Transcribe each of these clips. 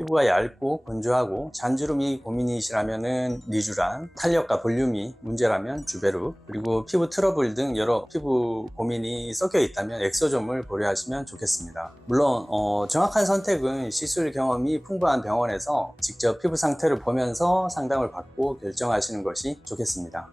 피부가 얇고 건조하고 잔주름이 고민이시라면은 리쥬란, 탄력과 볼륨이 문제라면 주베루, 그리고 피부 트러블 등 여러 피부 고민이 섞여 있다면 엑소점을 고려하시면 좋겠습니다. 물론 어, 정확한 선택은 시술 경험이 풍부한 병원에서 직접 피부 상태를 보면서 상담을 받고 결정하시는 것이 좋겠습니다.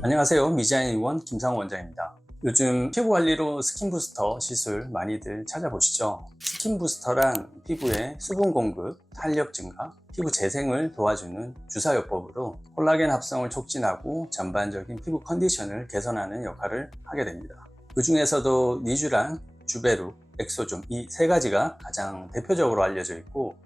안녕하세요. 미자인 의원 김상호 원장입니다. 요즘 피부 관리로 스킨 부스터 시술 많이들 찾아보시죠. 스킨 부스터란 피부의 수분 공급, 탄력 증가, 피부 재생을 도와주는 주사요법으로 콜라겐 합성을 촉진하고 전반적인 피부 컨디션을 개선하는 역할을 하게 됩니다. 그 중에서도 니쥬란, 주베루, 엑소좀 이 세 가지가 가장 대표적으로 알려져 있고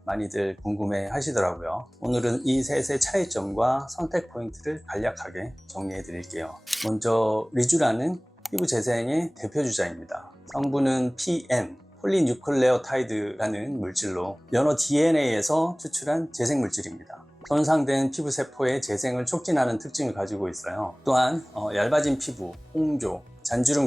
많이들 궁금해 하시더라고요. 오늘은 이 셋의 차이점과 선택 포인트를 간략하게 정리해 드릴게요. 먼저 리쥬라는 피부 재생의 대표 주자입니다. 성분은 PN, 폴리뉴클레오타이드라는 물질로 연어 DNA에서 추출한 재생 물질입니다. 손상된 피부 세포의 재생을 촉진하는 특징을 가지고 있어요. 또한 어, 얇아진 피부, 홍조, 잔주름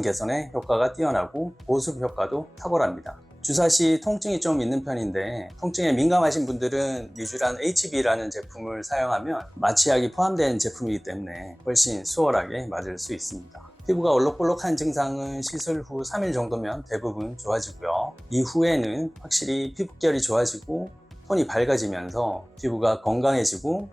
개선에 효과가 뛰어나고 보습 효과도 탁월합니다. 주사 시 통증이 좀 있는 편인데 통증에 민감하신 분들은 리쥬란 HB라는 제품을 사용하면 마취약이 포함된 제품이기 때문에 훨씬 수월하게 맞을 수 있습니다. 피부가 얼룩볼룩한 증상은 시술 후 3일 정도면 대부분 좋아지고요. 이후에는 확실히 피부결이 좋아지고 톤이 밝아지면서 피부가 건강해지고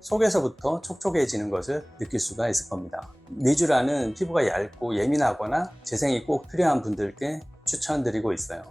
속에서부터 촉촉해지는 것을 느낄 수가 있을 겁니다. 리쥬라는 피부가 얇고 예민하거나 재생이 꼭 필요한 분들께 추천드리고 있어요.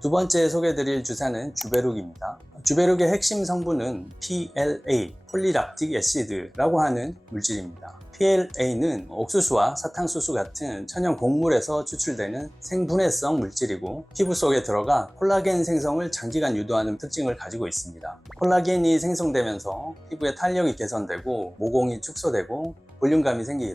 두 번째 소개드릴 주사는 주베룩입니다. 주베룩의 핵심 성분은 PLA, 폴리락틱 애시드라고 하는 물질입니다. PLA는 옥수수와 사탕수수 같은 천연 곡물에서 추출되는 생분해성 물질이고 피부 속에 들어가 콜라겐 생성을 장기간 유도하는 특징을 가지고 있습니다. 콜라겐이 생성되면서 피부의 탄력이 개선되고 모공이 축소되고 볼륨감이 생기게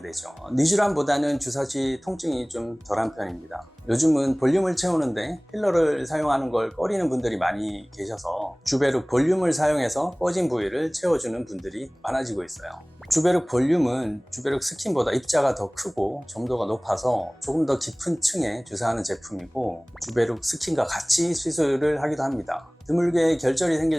되죠. 니쥬란보다는 주사 시 통증이 좀 덜한 편입니다. 요즘은 볼륨을 채우는데 필러를 사용하는 걸 꺼리는 분들이 많이 계셔서 주베룩 볼륨을 사용해서 꺼진 부위를 채워주는 분들이 많아지고 있어요. 주베룩 볼륨은 주베룩 스킨보다 입자가 더 크고 점도가 높아서 조금 더 깊은 층에 주사하는 제품이고 주베룩 스킨과 같이 시술을 하기도 합니다. 드물게 결절이 생길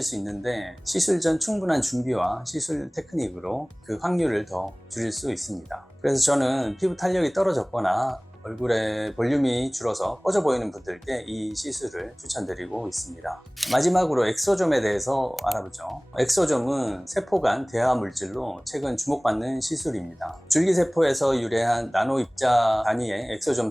수 있는데 시술 전 충분한 준비와 시술 테크닉으로 그 확률을 더 줄일 수 있습니다. 그래서 저는 피부 탄력이 떨어졌거나 얼굴에 볼륨이 줄어서 꺼져 보이는 분들께 이 시술을 추천드리고 있습니다. 마지막으로 엑소점에 대해서 알아보죠. 엑소점은 세포 간 대화 물질로 최근 주목받는 시술입니다. 줄기세포에서 유래한 나노 입자 단위의 엑소점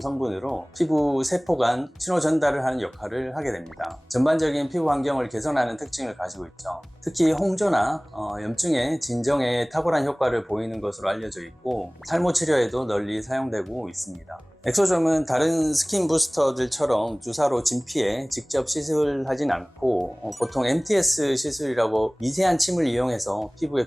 성분으로 피부 세포 간 신호 전달을 하는 역할을 하게 됩니다. 전반적인 피부 환경을 개선하는 특징을 가지고 있죠. 특히 홍조나 어, 염증의 진정에 탁월한 효과를 보이는 것으로 알려져 있고 탈모 치료에도 널리 사용되고 있습니다. 엑소점은 다른 스킨 부스터들처럼 주사로 진피에 직접 시술하진 않고 어, 보통 MTS 시술이라고 미세한 침을 이용해서 피부에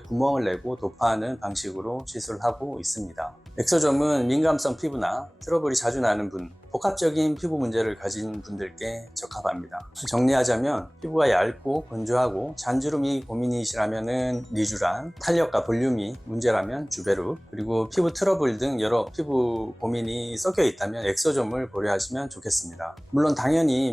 구멍을 내고 도파하는 방식으로 시술하고 있습니다. 엑소점은 민감성 피부나 트러블이 자주 나는 분, 복합적인 피부 문제를 가진 분들께 적합합니다. 정리하자면 피부가 얇고 건조하고 잔주름이 고민이시라면 리쥬란, 탄력과 볼륨이 문제라면 주베루, 그리고 피부 트러블 등 여러 피부 고민이 섞여 있다면 엑소점을 고려하시면 좋겠습니다. 물론 당연히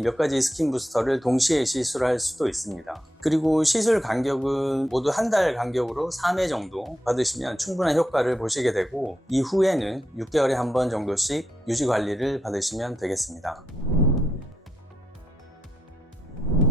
몇 가지 스킨 부스터를 동시에 시술할 수도 있습니다. 그리고 시술 간격은 모두 한 달 간격으로 3회 정도 받으시면 충분한 효과를 보시게 되고 이후에는 6개월에 한 번 정도씩 유지 관리를 받으시면 되겠습니다.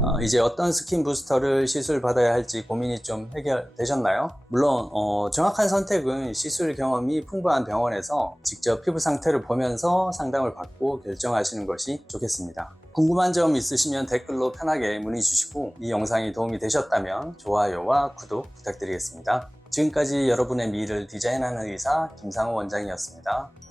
어, 이제 어떤 스킨 부스터를 시술 받아야 할지 고민이 좀 해결되셨나요? 물론 어, 정확한 선택은 시술 경험이 풍부한 병원에서 직접 피부 상태를 보면서 상담을 받고 결정하시는 것이 좋겠습니다. 궁금한 점 있으시면 댓글로 편하게 문의 주시고 이 영상이 도움이 되셨다면 좋아요와 구독 부탁드리겠습니다. 지금까지 여러분의 미를 디자인하는 의사 김상호 원장이었습니다.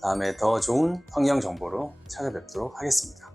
다음에 더 좋은 성형 정보로 찾아뵙도록 하겠습니다.